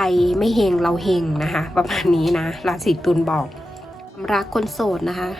รไม่เฮงเราเฮงนะคะ ประมาณนี้นะราศีตุลบอก รักคนโสดนะคะ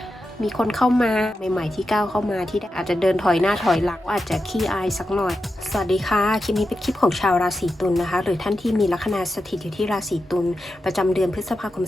มีคนเข้ามาใหม่ๆที่ก้าวเข้ามาที่อาจจะเดินถอยหน้าถอยหลังอาจจะขี้อายสักหน่อย สวัสดีค่ะ คลิปนี้เป็นคลิปของชาวราศีตุลนะคะ หรือท่านที่มีลัคนาสถิตอยู่ที่ราศีตุลประจำเดือนพฤษภาคม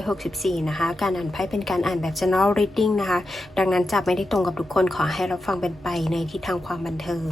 2564 นะคะ การอ่านไพ่เป็นการอ่านแบบ general reading นะคะ ดังนั้นจะไม่ได้ตรงกับทุกคนขอให้รับฟังเป็นไปในทิศทางความบันเทิง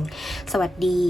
สวัสดี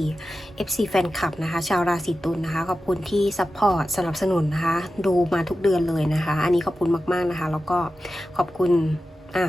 FC แฟนคลับนะคะ ชาวราศีตุลนะคะ ขอบคุณที่ซัพพอร์ตสนับสนุนนะคะ ดูมาทุกเดือนเลยนะคะ อันนี้ขอบคุณมากๆนะคะ แล้วก็ขอบคุณ อะ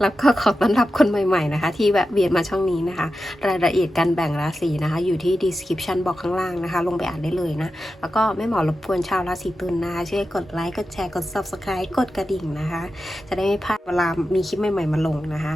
แล้วก็ขอต้อนรับคนใหม่ๆนะคะ ที่แวะเวียนมาช่องนี้นะคะ รายละเอียดการแบ่งราศีนะคะ อยู่ที่ description บอกข้างล่างนะคะ ลงไปอ่านได้เลยนะ แล้วก็ไม่หมอรบกวนชาวราศีตุลนะคะช่วยกดไลค์กดแชร์กด subscribe กดกระดิ่งนะคะ จะได้ไม่พลาดเวลามีคลิปใหม่ๆมาลงนะคะ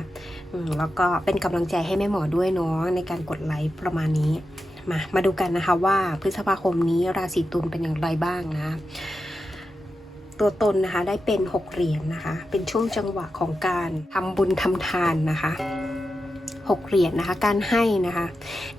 อืมแล้วก็เป็นกำลังใจให้แม่หมอด้วยเนาะในการกดไลค์ประมาณนี้มามาดูกันนะคะว่าพฤษภาคมนี้ราศีตุลเป็นอย่างไรบ้างนะ ตัวตนนะคะได้เป็นหกเหรียญนะคะ เป็นช่วงจังหวะของการทำบุญทำทานนะคะ หกเหรียญนะคะ การให้นะคะ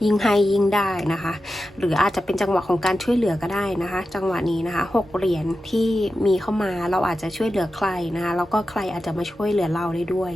ยิ่งให้ยิ่งได้นะคะ หรืออาจจะเป็นจังหวะของการช่วยเหลือก็ได้นะคะ จังหวะนี้นะคะหกเหรียญที่มีเข้ามาเราอาจจะช่วยเหลือใครนะคะแล้วก็ใครอาจจะมาช่วยเหลือเราได้ด้วย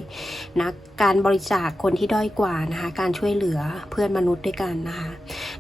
นะการบริจาคคนที่ด้อยกว่านะคะ การช่วยเหลือเพื่อนมนุษย์ด้วยกันนะคะ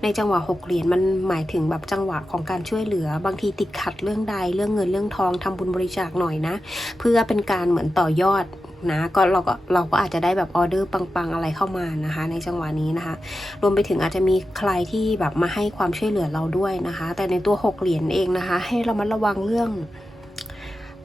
ในจังหวะหกเหรียญมันหมายถึงแบบจังหวะของการช่วยเหลือ บางทีติดขัดเรื่องใดเรื่องเงินเรื่องทองทำบุญบริจาคหน่อยนะ เพื่อเป็นการเหมือนต่อยอด นะ ก็เราก็เราก็อาจจะได้แบบออเดอร์ปังๆอะไรเข้ามานะคะ ในจังหวะนี้นะคะ รวมไปถึงอาจจะมีใครที่แบบมาให้ความช่วยเหลือเราด้วยนะคะ แต่ในตัวหกเหรียญเองนะคะ ให้เรามาระวังเรื่อง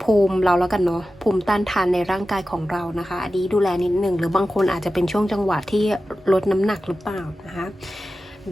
ภูมิเราแล้วกันเนาะภูมิต้านทานในร่างกายของเรานะคะ อันนี้ดูแลนิดหนึ่งหรือบางคนอาจจะเป็นช่วงจังหวะที่ลดน้ำหนักหรือเปล่านะคะ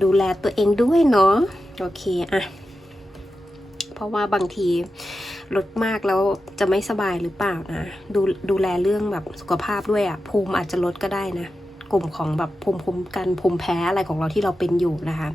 ดูแลตัวเองด้วยเนาะโอเคอะเพราะว่าบางที ลดมากแล้วจะไม่สบายหรือเปล่านะ ดูดูแลเรื่องแบบสุขภาพด้วยอะภูมิอาจจะลดก็ได้นะ กลุ่มของแบบภูมิคุ้มกันภูมิแพ้อะไรของเราที่เราเป็นอยู่นะคะ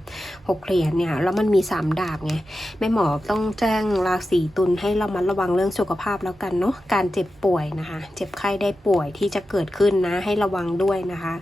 หกเหรียญเนี่ย แล้วมันมีสามดาบไง แม่หมอต้องแจ้งราศีตุลให้เรามันระวังเรื่องสุขภาพแล้วกันเนาะ การเจ็บป่วยนะคะ เจ็บไข้ได้ป่วยที่จะเกิดขึ้นนะ ให้ระวังด้วยนะคะ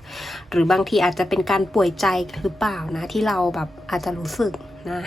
หรือบางทีอาจจะเป็นการป่วยใจหรือเปล่านะ ที่เราแบบอาจจะรู้สึกนะ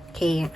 โอเคอะ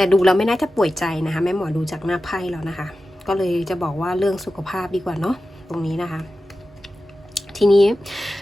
แต่ดูแล้วไม่น่าจะป่วยใจนะคะแม่หมอดูจากหน้าไพ่แล้วนะคะ ก็เลยจะบอกว่าเรื่องสุขภาพดีกว่าเนาะตรงนี้นะคะ ทีนี้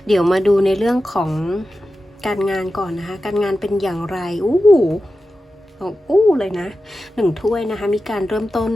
เดี๋ยวมาดูในเรื่องของการงานก่อนนะคะ การงานเป็นอย่างไรอู้หูอู้เลยนะหนึ่งถ้วยนะคะ มีการเริ่มต้น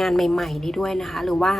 งานใหม่ๆได้ด้วยนะคะ หรือว่า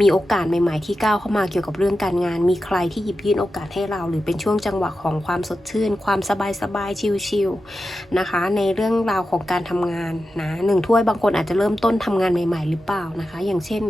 มีโอกาสใหม่ๆที่ก้าวเข้ามาเกี่ยวกับเรื่องการงาน มีใครที่หยิบยื่นโอกาสให้เรา หรือเป็นช่วงจังหวะของความสดชื่น ความสบายๆชิลๆนะคะ ในเรื่องราวของการทำงานนะหนึ่งถ้วยบางคนอาจจะเริ่มต้นทำงานใหม่ ๆ หรือเปล่านะคะ อย่างเช่น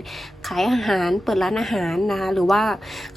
ขายอาหารเปิดร้านอาหารนะคะหรือว่า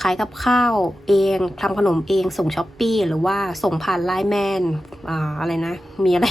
ขายกับข้าวเองทำขนมเองส่งช้อปปี้หรือว่าส่งผ่านไลน์แมนอ่าอะไรนะมีอะไร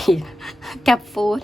แกปฟู้ด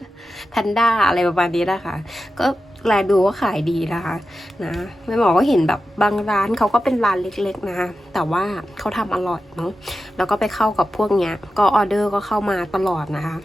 แพนด้าอะไรประมาณนี้นะคะ ก็แลดูว่าขายดีนะคะนะแม่หมอก็เห็นแบบบางร้านเขาก็เป็นร้านเล็กๆนะคะแต่ว่าเขาทำอร่อยเนาะแล้วก็ไปเข้ากับพวกเนี้ยก็ออเดอร์ก็เข้ามาตลอดนะคะ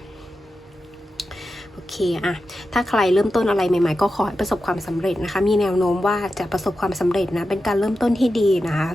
เคอะถ้าใครเริ่มต้นอะไรใหม่ ๆ ก็ขอให้ประสบความสำเร็จนะคะ มีแนวโน้มว่าจะประสบความสำเร็จนะ เป็นการเริ่มต้นที่ดีนะคะ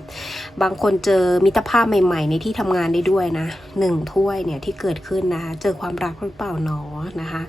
บางคนเจอมิตรภาพใหม่ ๆ ในที่ทำงานได้ด้วยนะหนึ่งถ้วยเนี่ยที่เกิดขึ้นนะคะ เจอความรักหรือเปล่าหนอนะคะ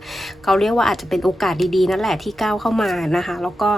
เขาเรียกว่าอาจจะเป็นโอกาสดีๆ นั่นแหละที่ก้าวเข้ามานะคะ แล้วก็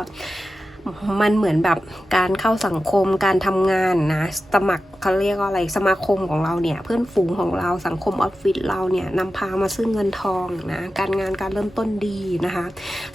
มันเหมือนแบบการเข้าสังคมการทำงานนะสมัคร เขาเรียกว่าอะไรสมาคมของเราเนี่ยเพื่อนฝูงของเราสังคมออฟฟิศเราเนี่ยนำพามาซึ่งเงินทองนะการงานการเริ่มต้นดีนะคะ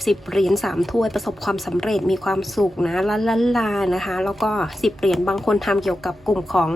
สิบเหรียญสามถ้วยประสบความสำเร็จมีความสุขนะละละลานะคะแล้วก็สิบเหรียญบางคนทำเกี่ยวกับกลุ่มของ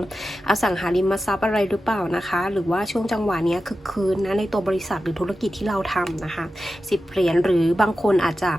อสังหาริมทรัพย์อะไรหรือเปล่านะคะ หรือว่าช่วงจังหวะนี้คือคืนนะในตัวบริษัทหรือธุรกิจที่เราทำนะคะสิบเหรียญหรือบางคนอาจจะ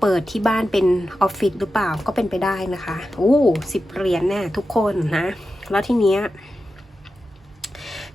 เปิดที่บ้านเป็นออฟฟิศหรือเปล่าก็เป็นไปได้นะคะโอ้สิบเหรียญเนี่ยทุกคนนะ แล้วทีเนี้ย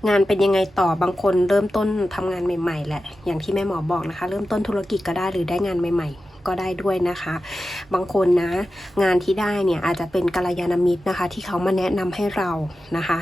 งานเป็นยังไงต่อบางคนเริ่มต้นทำงานใหม่ๆแหละอย่างที่แม่หมอบอกนะคะ เริ่มต้นธุรกิจก็ได้หรือได้งานใหม่ ๆ ก็ได้ด้วยนะคะ บางคนนะ งานที่ได้เนี่ยอาจจะเป็นกัลยาณมิตรนะคะ ที่เขามาแนะนำให้เรานะคะ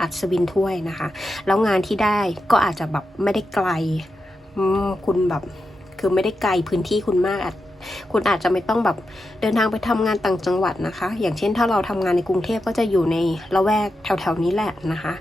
อัศวินถ้วยนะคะ แล้วงานที่ได้ก็อาจจะแบบไม่ได้ไกลคุณแบบคือไม่ได้ไกลพื้นที่คุณมากอาจ คุณอาจจะไม่ต้องแบบเดินทางไปทำงานต่างจังหวัดนะคะ อย่างเช่นถ้าเราทำงานในกรุงเทพก็จะอยู่ในละแวกแถวๆนี้แหละนะคะ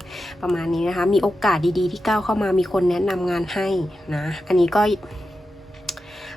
ประมาณนี้นะคะ มีโอกาสดีๆ ที่ก้าวเข้ามามีคนแนะนำงานให้นะ อันนี้ก็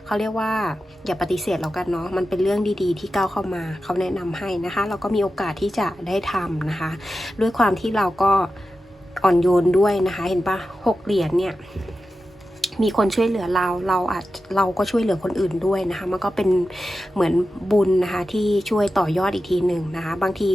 เขาเรียกว่าอย่าปฏิเสธแล้วกันเนาะมันเป็นเรื่องดีๆ ที่ก้าวเข้ามาเขาแนะนำให้นะคะ เราก็มีโอกาสที่จะได้ทำนะคะ ด้วยความที่เราก็อ่อนโยนด้วยนะคะ เห็นปะหกเหรียญเนี่ย มีคนช่วยเหลือเรา เราอาจเราก็ช่วยเหลือคนอื่นด้วยนะคะ มันก็เป็นเหมือนบุญนะคะที่ช่วยต่อยอดอีกทีหนึ่งนะคะ บางที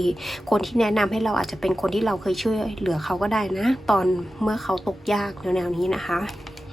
คนที่แนะนำให้เราอาจจะเป็นคนที่เราเคยช่วยเหลือเขาก็ได้นะ ตอนเมื่อเขาตกยากแนวๆนี้นะคะ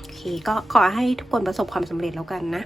โอเค ก็ขอให้ทุกคนประสบความสำเร็จแล้วกันนะ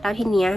แล้วทีเนี้ย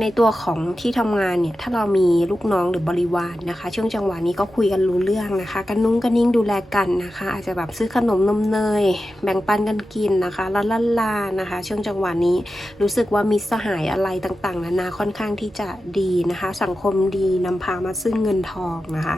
ในตัวของที่ทำงานเนี่ยถ้าเรามีลูกน้องหรือบริวารนะคะ ช่วงจังหวะนี้ก็คุยกันรู้เรื่องนะคะ กันนุ้งกันนิ่งดูแลกันนะคะ อาจจะแบบซื้อขนมนมเนย แบ่งปันกันกินนะคะลาลาลานะคะ ช่วงจังหวะนี้รู้สึกว่ามิตรสหายอะไรต่างๆนานาค่อนข้างที่จะดีนะคะ สังคมดีนำพามาซึ่งเงินทองนะคะ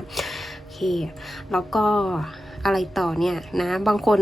โอเคแล้วก็อะไรต่อเนี่ยนะบางคน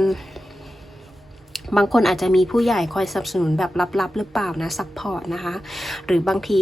บางคนอาจจะมีผู้ใหญ่คอยสนับสนุนแบบลับๆ หรือเปล่านะซัพพอร์ตนะคะ หรือบางที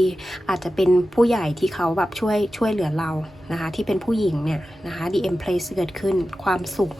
อาจจะเป็นผู้ใหญ่ที่เขาแบบช่วยช่วยเหลือเรานะคะ ที่เป็นผู้หญิงเนี่ยนะคะ The Empress เกิดขึ้นความสุข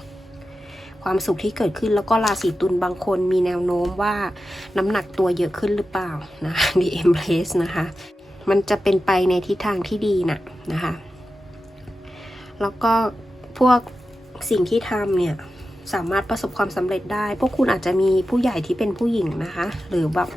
ความสุขที่เกิดขึ้นแล้วก็ราศีตุลบางคนมีแนวโน้มว่าน้ำหนักตัวเยอะขึ้นหรือเปล่านะคะ The Empress นะคะ มันจะเป็นไปในทิศทางที่ดีนะนะคะ แล้วก็พวกสิ่งที่ทำเนี่ย สามารถประสบความสำเร็จได้ พวกคุณอาจจะมีผู้ใหญ่ที่เป็นผู้หญิงนะคะ หรือแบบ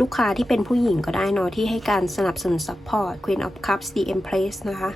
ลูกค้าที่เป็นผู้หญิงก็ได้เนอะที่ให้การสนับสนุน support Queen of Cups The Empress นะคะ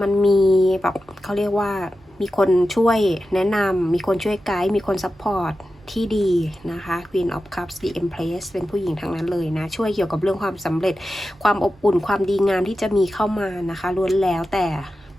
มันมีแบบเขาเรียกว่ามีคนช่วยแนะนำมีคนช่วยไกด์มีคน support ที่ดีนะคะ Queen of Cups The Empress เป็นผู้หญิงทั้งนั้นเลยนะ ช่วยเกี่ยวกับเรื่องความสำเร็จ ความอบอุ่นความดีงามที่จะมีเข้ามานะคะล้วนแล้วแต่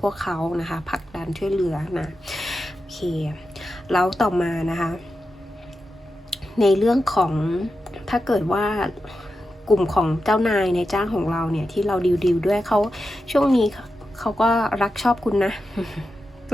พวกเขานะคะผลักดันช่วยเหลือนะ โอเค แล้วต่อมานะคะ ในเรื่องของถ้าเกิดว่ากลุ่มของเจ้านายในจ้างของเราเนี่ยที่เราดิวดิวด้วยเขาช่วงนี้เขาก็รักชอบคุณนะ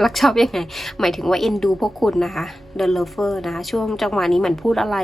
รักชอบยังไง หมายถึงว่าเอ็นดูพวกคุณนะคะ The Lover นะคะช่วงจังหวะนี้เหมือนพูดอะไร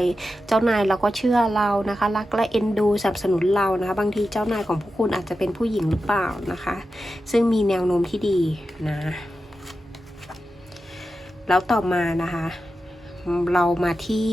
เจ้านายเราก็เชื่อเรานะคะ รักและเอ็นดูสนับสนุนเรานะคะ บางทีเจ้านายของพวกคุณอาจจะเป็นผู้หญิงหรือเปล่านะคะ ซึ่งมีแนวโน้มที่ดีนะ แล้วต่อมานะคะ เรามาที่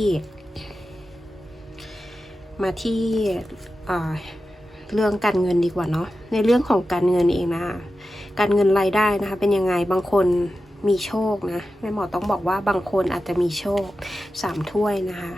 มาที่เรื่องการเงินดีกว่าเนาะในเรื่องของการเงินเองนะคะการเงินรายได้นะคะ เป็นยังไงบางคนมีโชคนะแม่หมอต้องบอกว่าบางคนอาจจะมีโชคสามถ้วยนะคะ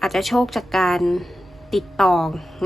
อาจจะโชคจากการ ติดต่อ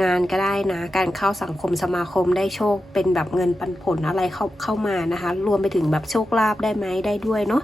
งานก็ได้นะ การเข้าสังคมสมาคมได้โชคเป็นแบบเงินปันผลอะไรเข้าเข้ามานะคะ รวมไปถึงแบบโชคลาภได้ไหมได้ด้วยเนาะ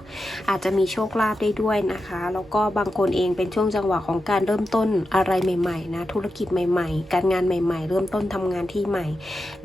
อาจจะมีโชคลาภได้ด้วยนะคะ แล้วก็บางคนเองเป็นช่วงจังหวะของการเริ่มต้นอะไรใหม่ๆนะธุรกิจใหม่ ๆ การงานใหม่ ๆ เริ่มต้นทำงานที่ใหม่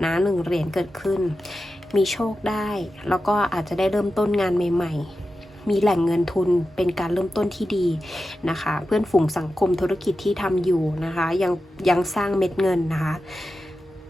นะหนึ่งเหรียญเกิดขึ้น มีโชคได้ แล้วก็อาจจะได้เริ่มต้นงานใหม่ ๆ มีแหล่งเงินทุนเป็นการเริ่มต้นที่ดีนะคะ เพื่อนฝูงสังคมธุรกิจที่ทำอยู่นะคะ ยังยังสร้างเม็ดเงินนะคะ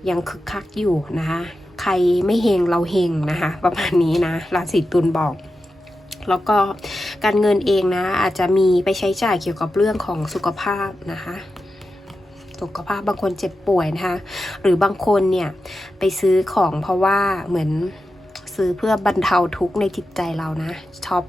ยังคึกคักอยู่นะคะใครไม่เฮงเราเฮงนะคะ ประมาณนี้นะราศีตุลบอกแล้วก็การเงินเองนะอาจจะมีไปใช้จ่ายเกี่ยวกับเรื่องของสุขภาพนะคะ สุขภาพบางคนเจ็บป่วยนะคะ หรือบางคนเนี่ยไปซื้อของเพราะว่าเหมือนซื้อเพื่อบรรเทาทุกข์ในจิตใจเรานะช็อป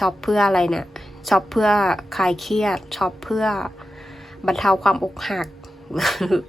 ช็อปเพื่ออะไรเนี่ยช็อปเพื่อคลายเครียดช็อปเพื่อบรรเทาความอกหัก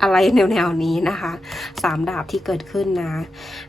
อะไรแนวๆนี้นะคะสามดาบที่เกิดขึ้นนะ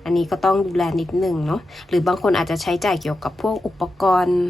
อันนี้ก็ต้องดูแลนิดหนึ่งเนาะหรือบางคนอาจจะใช้จ่ายเกี่ยวกับพวกอุปกรณ์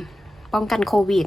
ป้องกันโควิด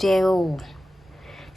เจล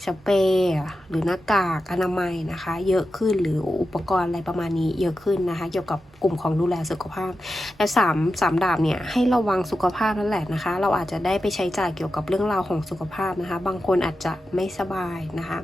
สเปรย์หรือหน้ากากอนามัยนะคะ เยอะขึ้นหรืออุปกรณ์อะไรประมาณนี้เยอะขึ้นนะคะ เกี่ยวกับกลุ่มของดูแลสุขภาพ และสามสามดาบเนี่ยให้ระวังสุขภาพนั่นแหละนะคะ เราอาจจะได้ไปใช้จ่ายเกี่ยวกับเรื่องราวของสุขภาพนะคะ บางคนอาจจะไม่สบายนะคะ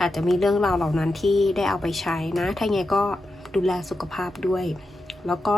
อาจจะมีเรื่องราวเหล่านั้นที่ได้เอาไปใช้นะ ถ้าไงก็ดูแลสุขภาพด้วย แล้วก็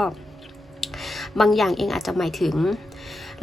บางอย่างเองอาจจะหมายถึง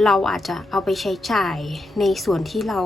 เราอาจจะเอาไปใช้จ่ายในส่วนที่เรา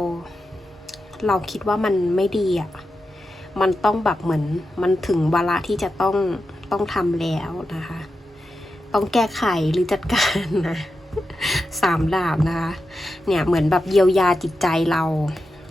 เราคิดว่ามันไม่ดีอะมันต้องแบบเหมือนมันถึงวาระที่จะต้องต้องทำแล้วนะคะ ต้องแก้ไขหรือจัดการนะสามดาบนะคะ เนี่ยเหมือนแบบเยียวยาจิตใจเรา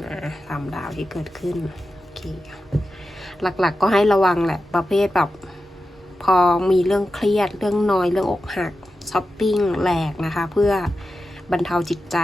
นะสามดาวที่เกิดขึ้นโอเคหลักๆก็ให้ระวังแหละประเภทแบบพอมีเรื่องเครียดเรื่องนอยเรื่องอกหักช้อปปิ้งแหลกนะคะ เพื่อ บรรเทาจิตใจ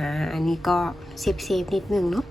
นะอันนี้ก็เซฟเซฟๆนิดนึงเนาะ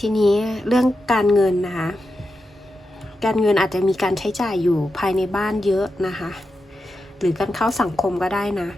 ทีนี้เรื่องการเงินนะคะ การเงินอาจจะมีการใช้จ่ายอยู่ภายในบ้านเยอะนะคะ หรือการเข้าสังคมก็ได้นะ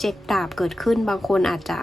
เจ็ดดาบเกิดขึ้นบางคนอาจจะ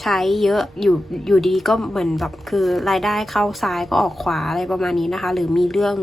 ใช้เยอะอยู่อยู่ดีก็เหมือนแบบคือรายได้เข้าซ้ายก็ออกขวาอะไรประมาณนี้นะคะ หรือมีเรื่อง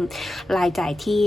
รายจ่ายที่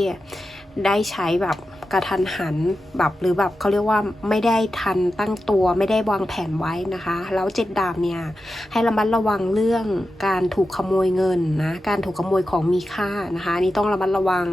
ได้ใช้แบบ กระทันหันแบบหรือแบบเขาเรียกว่าไม่ได้ทันตั้งตัวไม่ได้วางแผนไว้นะคะ แล้วเจ็ดดาบเนี่ยให้ระมัดระวังเรื่องการถูกขโมยเงินนะการถูกขโมยของมีค่านะคะนนี่ต้องระมัดระวัง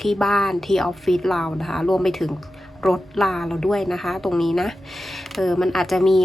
ที่บ้านที่ออฟฟิศเรานะคะรวมไปถึงรถลาเราด้วยนะคะ ตรงนี้นะเออมันอาจจะมี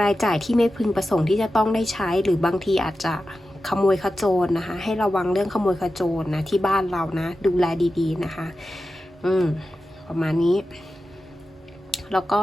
รายจ่ายที่ไม่พึงประสงค์ที่จะต้องได้ใช้ หรือบางทีอาจจะขโมยขโจรนะคะ ให้ระวังเรื่องขโมยขโจรนะที่บ้านเรานะ ดูแลดีๆนะคะ อืม ประมาณนี้ แล้วก็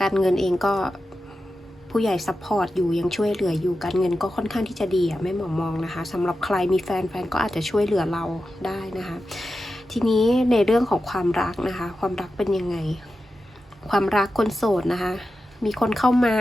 การเงินเองก็ผู้ใหญ่ซัพพอร์ตอยู่ยังช่วยเหลืออยู่การเงินก็ค่อนข้างที่จะดีอะไม่หมอมองนะคะสำหรับใครมีแฟนแฟนก็อาจจะช่วยเหลือเราได้นะคะ ทีนี้ในเรื่องของความรักนะคะ ความรักเป็นยังไง ความรักคนโสดนะคะ มีคนเข้ามา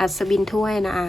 อัศบินถ้วยนะคะ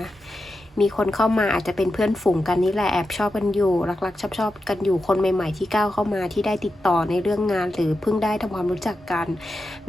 มีคนเข้ามาอาจจะเป็นเพื่อนฝูงกันนี่แหละแอบชอบกันอยู่รักๆชอบชอบกันอยู่คนใหม่ ๆ ที่ก้าวเข้ามาที่ได้ติดต่อในเรื่องงาน หรือเพิ่งได้ทำความรู้จักกัน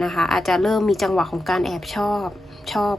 นะคะ อาจจะเริ่มมีจังหวะของการแอบชอบชอบ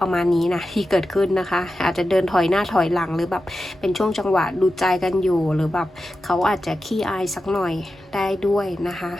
ประมาณนี้นะที่เกิดขึ้นนะคะ อาจจะเดินถอยหน้าถอยหลังหรือแบบเป็นช่วงจังหวะดูใจกันอยู่ หรือแบบเขาอาจจะขี้อายสักหน่อยได้ด้วยนะคะ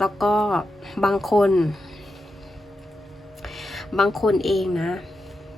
แล้วก็บางคน บางคนเองนะ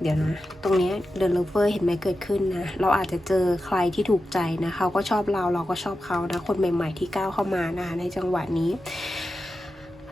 เดี๋ยวนะ ตรงนี้เดินโลเฟอร์เห็นไหมเกิดขึ้นนะ เราอาจจะเจอใครที่ถูกใจนะเขาก็ชอบเราเราก็ชอบเขานะ คนใหม่ ๆ ที่ก้าวเข้ามานะคะในจังหวะนี้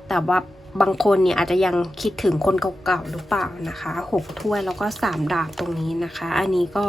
แต่ว่าบางคนเนี่ยอาจจะยังคิดถึงคนเก่าๆหรือเปล่านะคะหกถ้วยแล้วก็สามดาบตรงนี้นะคะ อันนี้ก็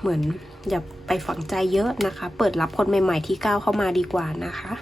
เหมือนอย่าไปฝังใจเยอะนะคะ เปิดรับคนใหม่ ๆ ที่ก้าวเข้ามาดีกว่านะคะ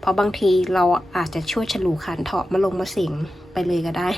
เพราะบางทีเราอาจจะช่วยฉลูขันเถาะมาลงมาสิงไปเลยก็ได้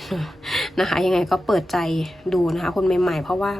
นะคะ ยังไงก็เปิดใจดูนะคะ คนใหม่ ๆ เพราะว่า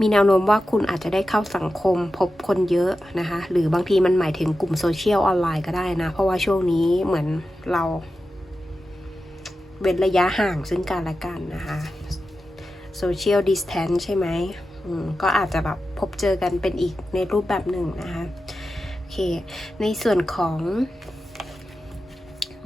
มีแนวโน้มว่าคุณอาจจะได้เข้าสังคมพบคนเยอะนะคะ หรือบางทีมันหมายถึงกลุ่มโซเชียลออนไลน์ก็ได้นะ เพราะว่าช่วงนี้เหมือนเราเว้นระยะห่างซึ่งกันและกันนะคะโซเชียลดิสแทนใช่ไหมมก็อาจจะแบบพบเจอกันเป็นอีกในรูปแบบหนึ่งนะคะ โอเค ในส่วนของ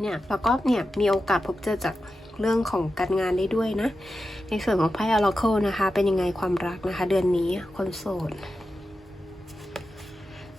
เนี่ยเราก็เนี่ยมีโอกาสพบเจอจากเรื่องของการงานได้ด้วยนะ ในส่วนของไพ่อ r ร c l e นะคะ เป็นยังไงความรักนะคะ เดือนนี้คนโสด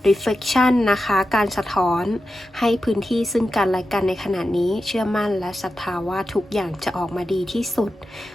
reflection นะคะ การสะท้อนให้พื้นที่ซึ่งกันและกันในขณะนี้เชื่อมั่นและศรัทธาว่าทุกอย่างจะออกมาดีที่สุด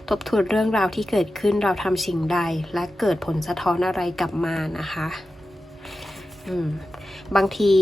ทบทวนเรื่องราวที่เกิดขึ้นเราทำสิ่งใด และเกิดผลสะท้อนอะไรกลับมานะคะ อืม บางที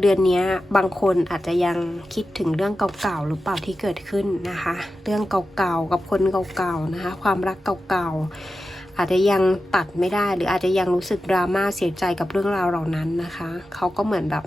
เดือนนี้บางคนอาจจะยังคิดถึงเรื่องเก่าๆหรือเปล่าที่เกิดขึ้นนะคะ เรื่องเก่าๆกับคนเก่าๆนะคะ ความรักเก่าๆอาจจะยังตัดไม่ได้ หรืออาจจะยังรู้สึกดราม่าเสียใจกับเรื่องราวเหล่านั้นนะคะเขาก็เหมือนแบบ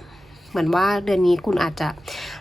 เหมือนว่าเดือนนี้คุณอาจจะ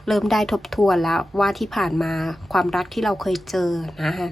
เริ่มได้ทบทวนแล้วว่าที่ผ่านมาความรักที่เราเคยเจอนะคะ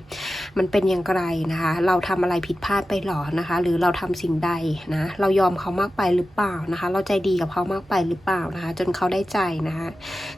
มันเป็นอย่างไรนะคะ เราทำอะไรผิดพลาดไปหรอนะคะ หรือเราทำสิ่งใดนะ เรายอมเขามากไปหรือเปล่านะคะ เราใจดีกับเขามากไปหรือเปล่านะคะ จนเขาได้ใจนะคะ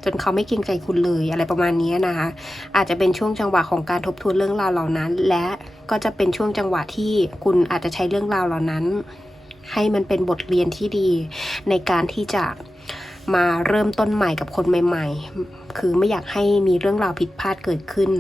จนเขาไม่เกรงใจคุณเลยอะไรประมาณนี้นะคะ อาจจะเป็นช่วงจังหวะของการทบทวนเรื่องราวเหล่านั้น และก็จะเป็นช่วงจังหวะที่คุณอาจจะใช้เรื่องราวเหล่านั้น ให้มันเป็นบทเรียนที่ดีในการที่จะ มาเริ่มต้นใหม่กับคนใหม่ ๆ คือไม่อยากให้มีเรื่องราวผิดพลาดเกิดขึ้น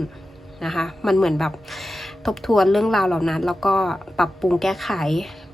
นะคะ มันเหมือนแบบทบทวนเรื่องราวเหล่านั้น แล้วก็ปรับปรุงแก้ไข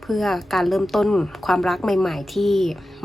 เพื่อการเริ่มต้นความรักใหม่ ๆ ที่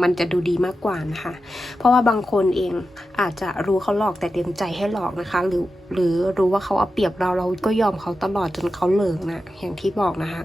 มันจะดูดีมากกว่านะคะ เพราะว่าบางคนเองอาจจะรู้เขาหลอกแต่เตรียมใจให้หลอกนะคะ หรือหรือรู้ว่าเขาเอาเปรียบเราเราก็ยอมเขาตลอดจนเขาเลิกนะอย่างที่บอกนะคะ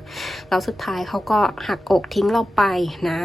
แล้วสุดท้ายเขาก็หักอกทิ้งเราไปนะ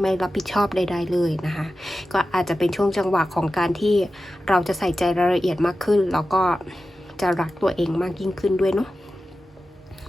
ไม่รับผิดชอบใด ๆ เลยนะคะ ก็อาจจะเป็นช่วงจังหวะของการที่เราจะใส่ใจรายละเอียดมากขึ้น แล้วก็จะรักตัวเองมากยิ่งขึ้นด้วยเนาะ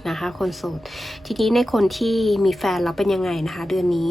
นะคะคนโสด ทีนี้ในคนที่มีแฟนแล้วเป็นยังไงนะคะ เดือนนี้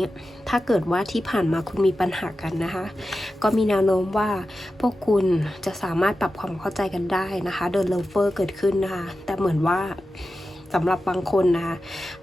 ถ้าเกิดว่าที่ผ่านมาคุณมีปัญหากันนะคะ ก็มีแนวโน้มว่าพวกคุณจะสามารถปรับความเข้าใจกันได้นะคะ เดินเลเฟอร์เกิดขึ้นนะคะ แต่เหมือนว่า สำหรับบางคนนะคะ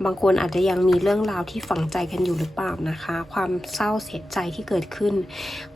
บางคนอาจจะยังมีเรื่องราวที่ฝังใจกันอยู่หรือเปล่านะคะ ความเศร้าเสียใจที่เกิดขึ้น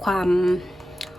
ความ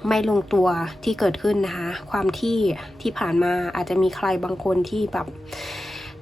ไม่ลงตัวที่เกิดขึ้นนะคะ ความที่ที่ผ่านมาอาจจะมีใครบางคนที่แบบ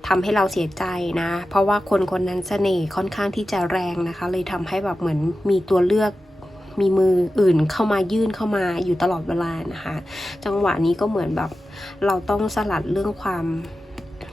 ทำให้เราเสียใจนะ เพราะว่าคนคนนั้นเสน่ห์ค่อนข้างที่จะแรงนะคะ เลยทำให้แบบเหมือนมีตัวเลือกมีมืออื่นเข้ามายื่นเข้ามาอยู่ตลอดเวลานะคะ จังหวะนี้ก็เหมือนแบบเราต้องสลัดเรื่องความ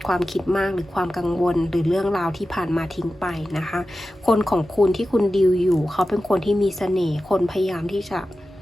ความคิดมากหรือความกังวลหรือเรื่องราวที่ผ่านมาทิ้งไปนะคะ คนของคุณที่คุณดิวอยู่ เขาเป็นคนที่มีเสน่ห์คนพยายามที่จะ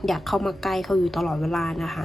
อยากเข้ามาใกล้เขาอยู่ตลอดเวลานะคะ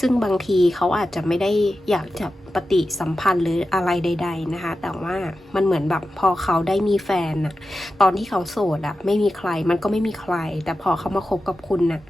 ซึ่งบางทีเขาอาจจะไม่ได้อยากจะปฏิสัมพันธ์หรืออะไรใด ๆนะคะ แต่ว่ามันเหมือนแบบพอเขาได้มีแฟนอะตอนที่เขาโสดอะไม่มีใครมันก็ไม่มีใคร แต่พอเขามาคบกับคุณน่ะ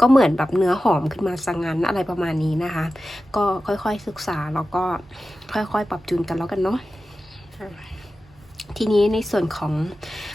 ก็เหมือนแบบเนื้อหอมขึ้นมาสังงั้นอะไรประมาณนี้นะคะ ก็ค่อยๆศึกษาแล้วก็ค่อยๆ ปรับจูนกันแล้วกันเนาะอ่ทีนี้ในส่วนของ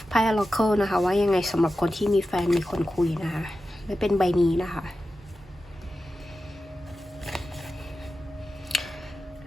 ไพ่ Oracle นะคะ ว่ายังไงสำหรับคนที่มีแฟนมีคนคุยนะคะไม่เป็นใบนี้นะคะ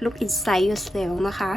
Look inside yourself นะคะ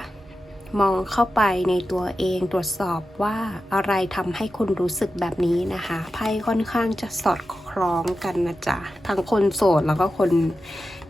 มองเข้าไปในตัวเองตรวจสอบว่าอะไรทำให้คุณรู้สึกแบบนี้นะคะไพ่ค่อนข้างจะสอดคล้องกันนะจ๊ะทั้งคนโสดแล้วก็คน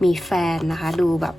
มีแฟนนะคะ ดูแบบ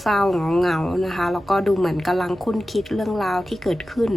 เศร้าๆเหงาๆนะคะ แล้วก็ดูเหมือนกำลังคุ้นคิดเรื่องราวที่เกิดขึ้น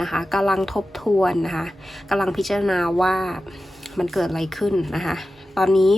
นะคะกำลังทบทวนนะคะกำลังพิจารณาว่ามันเกิดอะไรขึ้นนะคะ ตอนนี้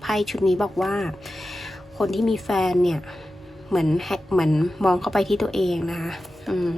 ไพ่ชุดนี้บอกว่า คนที่มีแฟนเนี่ย เหมือนเหมือนมองเข้าไปที่ตัวเองนะคะอืม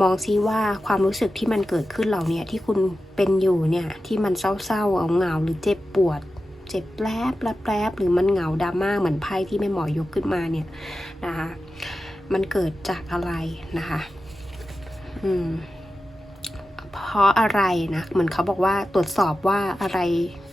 มองซิว่าความรู้สึกที่มันเกิดขึ้นเหล่าเนี้ยที่คุณเป็นอยู่เนี่ยที่มันเศร้าๆเอาเหงาหรือเจ็บปวด เจ็บแปลบแปลบแปลบหรือมันเหงาดราม่าเหมือนไพ่ที่แม่หมอยกขึ้นมาเนี่ยนะคะมันเกิดจากอะไรนะคะอืมเพราะอะไรนะเหมือนเขาบอกว่าตรวจสอบว่าอะไร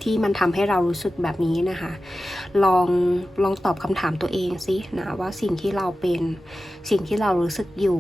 ที่มันทำให้เรารู้สึกแบบนี้นะคะ ลองลองตอบคำถามตัวเองสินะว่าสิ่งที่เราเป็นสิ่งที่เรารู้สึกอยู่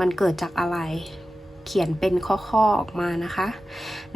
มันเกิดจากอะไรเขียนเป็นข้อๆออกมานะคะ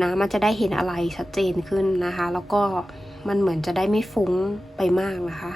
นะมันจะได้เห็นอะไรชัดเจนขึ้นนะคะ แล้วก็มันเหมือนจะได้ไม่ฟุ้งไปมากนะคะ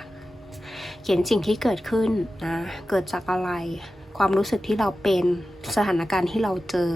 เขียนสิ่งที่เกิดขึ้นนะเกิดจากอะไร ความรู้สึกที่เราเป็นสถานการณ์ที่เราเจอ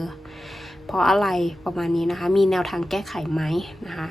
เพราะอะไรประมาณนี้นะคะ มีแนวทางแก้ไขไหมนะคะ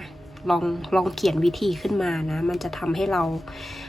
ลองลองเขียนวิธีขึ้นมานะ มันจะทำให้เรา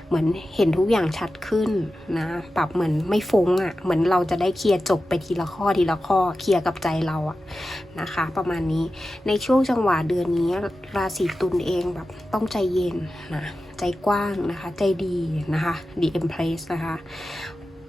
เหมือนเห็นทุกอย่างชัดขึ้นนะ ปรับเหมือนไม่ฟุ้งอะ่ะ เหมือนเราจะได้เคลียร์จบไปทีละข้อทีละข้อ เคลียร์กับใจเราอะนะคะ ประมาณนี้ ในช่วงจังหวะเดือนนี้ ราศีตุลเองแบบต้องใจเย็นนะ ใจกว้างนะคะ ใจดีนะคะ The Empress นะคะ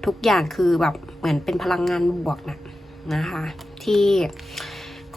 ทุกอย่างคือแบบเหมือนเป็นพลังงานบวกนะนะคะ ที่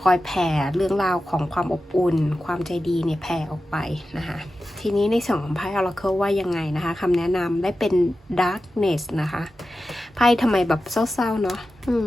คอยแผ่เรื่องราวของความอบอุ่น ความใจดีเนี่ยแผ่ออกไปนะคะทีนี้ในส่วนของไพ่ Oracle ว่ายังไงนะคะคำแนะนำได้เป็น darkness นะคะไพ่ทำไมแบบเศร้าๆเนาะอืม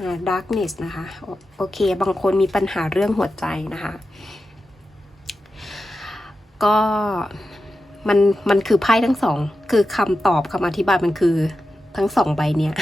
อ่า darkness นะคะโอเค บางคนมีปัญหาเรื่องหัวใจนะคะ ก็มันมันคือไพ่ทั้งสอง คือคำตอบคำอธิบายมันคือทั้งสองใบเนี่ย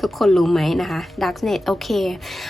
ทุกคนรู้ไหมนะคะ darkness โอเค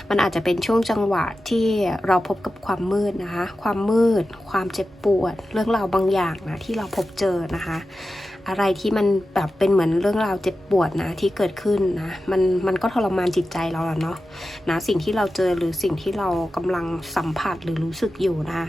มันอาจจะเป็นช่วงจังหวะที่เราพบกับความมืดนะคะ ความมืด ความเจ็บปวด เรื่องราวบางอย่างนะที่เราพบเจอนะคะอะไรที่มันแบบเป็นเหมือนเรื่องราวเจ็บปวดนะที่เกิดขึ้นนะมันมันก็ทรมานจิตใจเราแล้วเนาะนะสิ่งที่เราเจอหรือสิ่งที่เรากำลังสัมผัสหรือรู้สึกอยู่นะ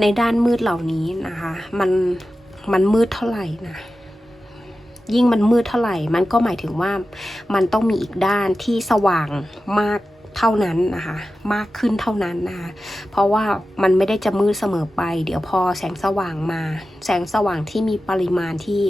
ในด้านมืดเหล่านี้นะคะ มันมันมืดเท่าไหร่นะ ยิ่งมันมืดเท่าไหร่ มันก็หมายถึงว่ามันต้องมีอีกด้านที่สว่างมากเท่านั้นนะคะ มากขึ้นเท่านั้นนะคะเพราะว่ามันไม่ได้จะมืดเสมอไป เดี๋ยวพอแสงสว่างมา แสงสว่างที่มีปริมาณที่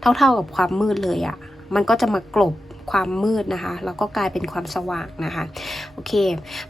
เท่าๆกับความมืดเลยอะ่ะ มันก็จะมากลบ ความมืดนะคะ แล้วก็กลายเป็นความสว่างนะคะ โอเค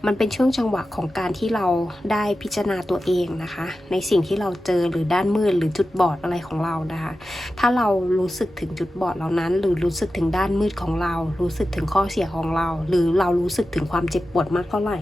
มันเป็นช่วงจังหวะของการที่เราได้พิจารณาตัวเองนะคะ ในสิ่งที่เราเจอหรือด้านมืดหรือจุดบอดอะไรของเรานะคะ ถ้าเรารู้สึกถึงจุดบอดเหล่านั้น หรือรู้สึกถึงด้านมืดของเรา รู้สึกถึงข้อเสียของเรา หรือเรารู้สึกถึงความเจ็บปวดมากเท่าไหร่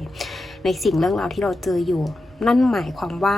ในสิ่งเรื่องราวที่เราเจออยู่ นั่นหมายความว่า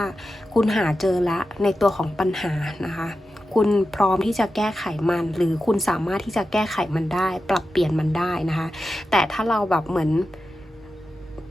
คุณหาเจอละในตัวของปัญหานะคะ คุณพร้อมที่จะแก้ไขมัน หรือคุณสามารถที่จะแก้ไขมันได้ ปรับเปลี่ยนมันได้นะคะ แต่ถ้าเราแบบเหมือน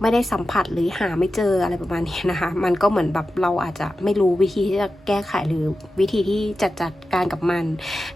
ไม่ได้สัมผัสหรือหาไม่เจออะไรประมาณนี้นะคะ มันก็เหมือนแบบเราอาจจะไม่รู้วิธีที่จะแก้ไขหรือวิธีที่จะจัดการกับมัน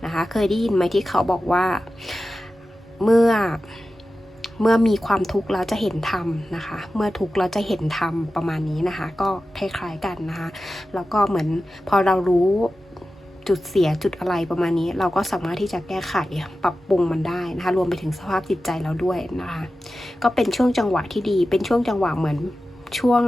นะคะ เคยได้ยินไหมที่เขาบอกว่าเมื่อเมื่อมีความทุกข์แล้วจะเห็นธรรมนะคะ เมื่อทุกข์แล้วจะเห็นธรรมประมาณนี้นะคะ ก็คล้ายๆกันนะคะ แล้วก็เหมือนพอเรารู้ จุดเสียจุดอะไรประมาณนี้ เราก็สามารถที่จะแก้ไขปรับปรุงมันได้นะคะ รวมไปถึงสภาพจิตใจเราด้วยนะคะ ก็เป็นช่วงจังหวะที่ดี เป็นช่วงจังหวะเหมือนช่วง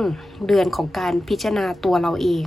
เดือนของการพิจารณาตัวเราเอง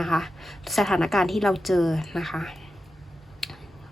นะคะ สถานการณ์ที่เราเจอนะคะ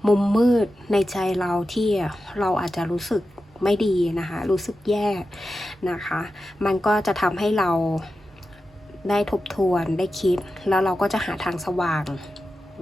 มุมมืดในใจเราที่เราอาจจะรู้สึกไม่ดีนะคะ รู้สึกแย่นะคะ มันก็จะทำให้เราได้ทบทวนได้คิด แล้วเราก็จะหาทางสว่าง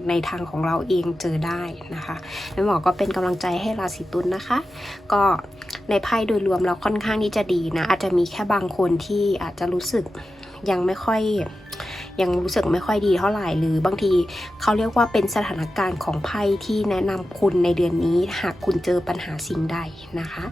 ในทางของเราเองเจอได้นะคะแม่หมอก็เป็นกำลังใจให้ราศีตุลนะคะ ก็ในไพ่โดยรวมเราค่อนข้างที่จะดีนะอาจจะมีแค่บางคนที่อาจจะรู้สึกยังไม่ค่อยยังรู้สึกไม่ค่อยดีเท่าไหร่หรือบางทีเขาเรียกว่าเป็นสถานการณ์ของไพ่ที่แนะนำคุณในเดือนนี้หากคุณเจอปัญหาสิ่งใดนะคะ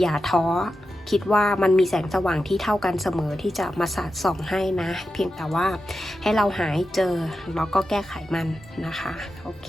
อย่าท้อ คิดว่ามันมีแสงสว่างที่เท่ากันเสมอที่จะมาสาดส่องให้นะ เพียงแต่ว่าให้เราหายเจอแล้วก็แก้ไขมันนะคะ โอเค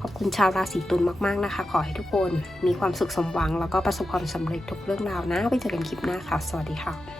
ขอบคุณชาวราศีตุลมากๆนะคะ ขอให้ทุกคนมีความสุขสมหวัง แล้วก็ประสบความสำเร็จทุกเรื่องราวนะ ไปเจอกันคลิปหน้าค่ะ สวัสดีค่ะ